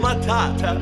Матата.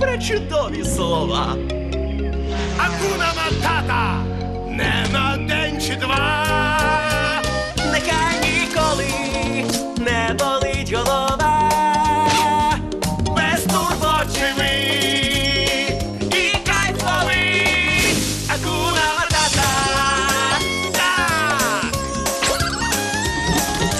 Пречудові слова. Акуна матата не на день чи два.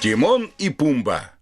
Тимон и Пумба.